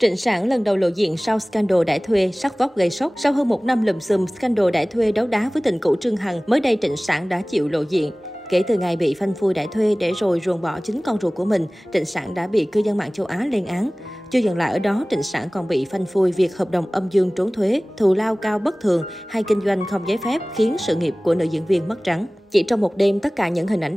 Trịnh Sản lần đầu lộ diện sau scandal đãi thuê, sắc vóc gây sốc. Sau hơn một năm lùm xùm scandal đãi thuê đấu đá với tình cũ Trương Hằng, mới đây Trịnh Sản đã chịu lộ diện. Kể từ ngày bị phanh phui đãi thuê để rồi ruồng bỏ chính con ruột của mình, Trịnh Sản đã bị cư dân mạng châu Á lên án. Chưa dừng lại ở đó, Trịnh Sản còn bị phanh phui việc hợp đồng âm dương trốn thuế, thù lao cao bất thường hay kinh doanh không giấy phép khiến sự nghiệp của nữ diễn viên mất trắng. Chỉ trong một đêm, tất cả những hình ảnh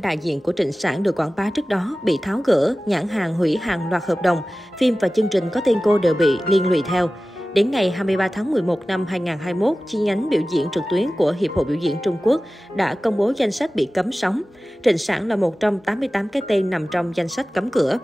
đại diện của Trịnh Sản được quảng bá trước đó bị tháo gỡ, nhãn hàng hủy hàng loạt hợp đồng, phim và chương trình có tên cô đều bị liên lụy theo. Đến ngày 23 tháng 11 năm 2021, chi nhánh biểu diễn trực tuyến của Hiệp hội Biểu diễn Trung Quốc đã công bố danh sách bị cấm sóng. Trịnh Sản là một trong 88 cái tên nằm trong danh sách cấm cửa.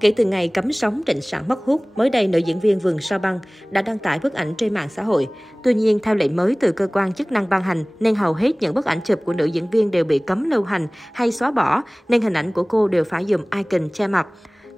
Kể từ ngày cấm sóng Trịnh Sản mất hút, mới đây nữ diễn viên Vườn Sao Băng đã đăng tải bức ảnh trên mạng xã hội. Tuy nhiên, theo lệnh mới từ cơ quan chức năng ban hành, nên hầu hết những bức ảnh chụp của nữ diễn viên đều bị cấm lưu hành hay xóa bỏ, nên hình ảnh của cô đều phải dùng icon che mặt.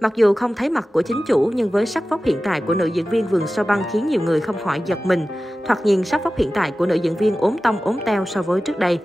Mặc dù không thấy mặt của chính chủ, nhưng với sắc vóc hiện tại của nữ diễn viên Vườn Sao Băng khiến nhiều người không khỏi giật mình. Thoạt nhìn sắc vóc hiện tại của nữ diễn viên ốm tông ốm teo so với trước đây.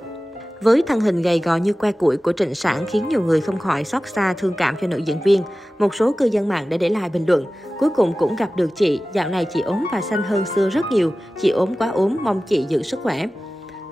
Với thân hình gầy gò như que củi của Trịnh Sản khiến nhiều người không khỏi xót xa thương cảm cho nữ diễn viên. Một số cư dân mạng đã để lại bình luận. Cuối cùng cũng gặp được chị, dạo này chị ốm và xanh hơn xưa rất nhiều. Chị ốm quá ốm, mong chị giữ sức khỏe.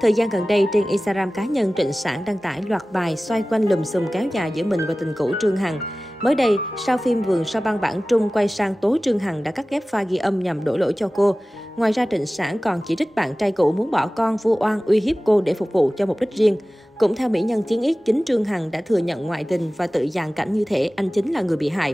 Thời gian gần đây, trên Instagram cá nhân Trịnh Sản đăng tải loạt bài xoay quanh lùm xùm kéo dài giữa mình và tình cũ Trương Hằng. Mới đây, sau phim Vườn Sao băng bản Trung quay sang tố Trương Hằng đã cắt ghép pha ghi âm nhằm đổ lỗi cho cô. Ngoài ra, Trịnh Sản còn chỉ trích bạn trai cũ muốn bỏ con vu oan uy hiếp cô để phục vụ cho mục đích riêng. Cũng theo mỹ nhân Chiến Ít, chính Trương Hằng đã thừa nhận ngoại tình và tự dàn cảnh như thể anh chính là người bị hại.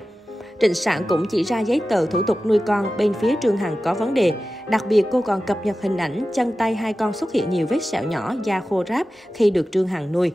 Trịnh Sản cũng chỉ ra giấy tờ thủ tục nuôi con bên phía Trương Hằng có vấn đề. Đặc biệt cô còn cập nhật hình ảnh chân tay hai con xuất hiện nhiều vết sẹo nhỏ, da khô ráp khi được Trương Hằng nuôi.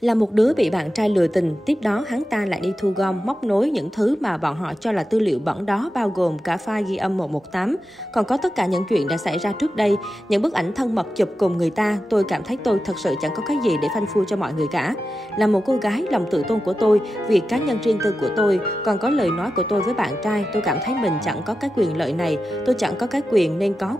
Là một đứa bị bạn trai lừa tình, tiếp đó hắn ta lại đi thu gom, móc nối những thứ mà bọn họ cho là tư liệu bẩn đó bao gồm cả file ghi âm 118. Còn có tất cả những chuyện đã xảy ra trước đây, những bức ảnh thân mật chụp cùng người ta, tôi cảm thấy tôi thật sự chẳng có cái gì để phanh phui cho mọi người cả. Là một cô gái, lòng tự tôn của tôi, việc cá nhân riêng tư của tôi, còn có lời nói của tôi với bạn trai, tôi cảm thấy mình chẳng có cái quyền lợi này, tôi chẳng có cái quyền nên có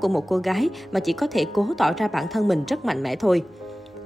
của một cô gái mà chỉ có thể cố tỏ ra bản thân mình rất mạnh mẽ thôi.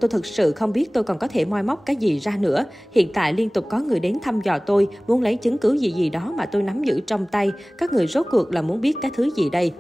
Tôi thực sự không biết tôi còn có thể moi móc cái gì ra nữa. Hiện tại liên tục có người đến thăm dò tôi, muốn lấy chứng cứ gì gì đó mà tôi nắm giữ trong tay. Các người rốt cuộc là muốn biết cái thứ gì đây?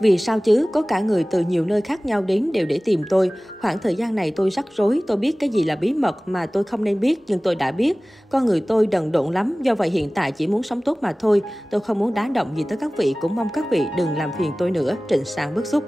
Vì sao chứ, có cả người từ nhiều nơi khác nhau đến đều để tìm tôi. Khoảng thời gian này tôi rắc rối, tôi biết cái gì là bí mật mà tôi không nên biết, nhưng tôi đã biết. Con người tôi đần độn lắm, do vậy hiện tại chỉ muốn sống tốt mà thôi. Tôi không muốn đá động gì tới các vị, cũng mong các vị đừng làm phiền tôi nữa. Trịnh sảng bức xúc.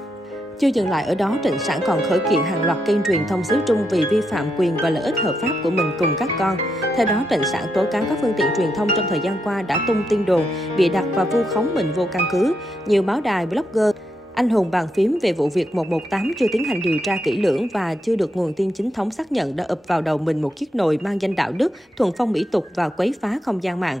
Chưa dừng lại ở đó, Trịnh Sản còn khởi kiện hàng loạt kênh truyền thông xứ Trung vì vi phạm quyền và lợi ích hợp pháp của mình cùng các con. Theo đó, Trịnh Sản tố cáo các phương tiện truyền thông trong thời gian qua đã tung tin đồn, bị đặt và vu khống mình vô căn cứ. Nhiều báo đài, blogger, anh Hùng bàn phím về vụ việc 118 chưa tiến hành điều tra kỹ lưỡng và chưa được nguồn tin chính thống xác nhận đã ập vào đầu mình một chiếc nồi mang danh đạo đức, thuần phong mỹ tục và quấy phá không gian mạng.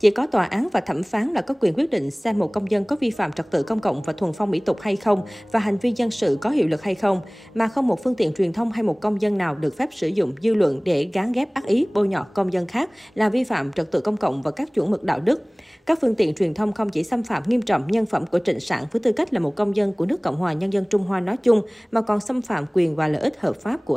Chỉ có tòa án và thẩm phán là có quyền quyết định xem một công dân có vi phạm trật tự công cộng và thuần phong mỹ tục hay không và hành vi dân sự có hiệu lực hay không, mà không một phương tiện truyền thông hay một công dân nào được phép sử dụng dư luận để gán ghép ác ý bôi nhọ công dân khác là vi phạm trật tự công cộng và các chuẩn mực đạo đức. Các phương tiện truyền thông không chỉ xâm phạm nghiêm trọng nhân phẩm của Trịnh Sản với tư cách là một công dân của nước Cộng hòa Nhân dân Trung Hoa nói chung, mà còn xâm phạm quyền và lợi ích hợp pháp của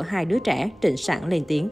hai đứa trẻ, Trịnh Sản lên tiếng.